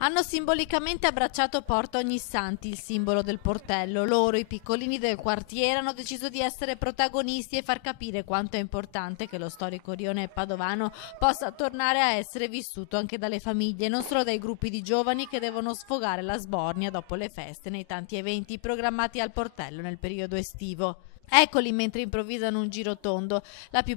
Hanno simbolicamente abbracciato Porta Ognissanti, il simbolo del portello. Loro, i piccolini del quartiere, hanno deciso di essere protagonisti e far capire quanto è importante che lo storico rione padovano possa tornare a essere vissuto anche dalle famiglie, non solo dai gruppi di giovani che devono sfogare la sbornia dopo le feste nei tanti eventi programmati al portello nel periodo estivo. Eccoli mentre improvvisano un giro tondo. La più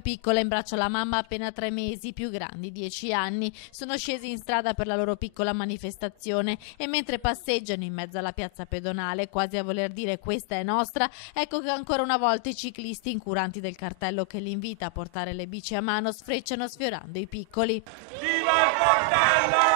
piccola in braccio alla mamma appena tre mesi, i più grandi dieci anni. Sono scesi in strada per la loro piccola manifestazione e mentre passeggiano in mezzo alla piazza pedonale, quasi a voler dire questa è nostra, ecco che ancora una volta i ciclisti, incuranti del cartello che li invita a portare le bici a mano, sfrecciano sfiorando i piccoli. Viva il portello!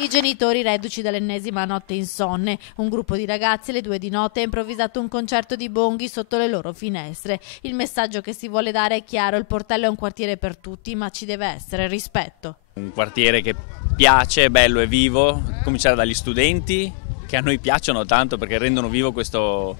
I genitori reduci dall'ennesima notte insonne. Un gruppo di ragazzi alle due di notte ha improvvisato un concerto di bonghi sotto le loro finestre. Il messaggio che si vuole dare è chiaro: il portello è un quartiere per tutti, ma ci deve essere rispetto. Un quartiere che piace, è bello e vivo, cominciare dagli studenti che a noi piacciono tanto perché rendono vivo questo,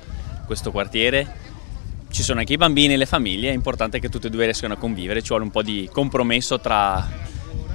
questo quartiere. Ci sono anche i bambini e le famiglie, è importante che tutte e due riescano a convivere, ci vuole un po' di compromesso tra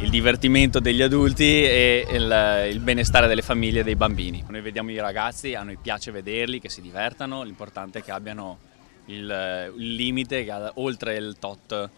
il divertimento degli adulti e il, il, benestare delle famiglie e dei bambini. Noi vediamo i ragazzi, a noi piace vederli, che si divertano, l'importante è che abbiano il, il limite, che oltre il tot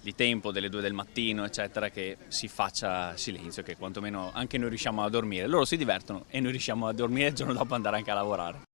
di tempo, delle due del mattino, eccetera, che si faccia silenzio, che quantomeno anche noi riusciamo a dormire. Loro si divertono e noi riusciamo a dormire il giorno dopo andare anche a lavorare.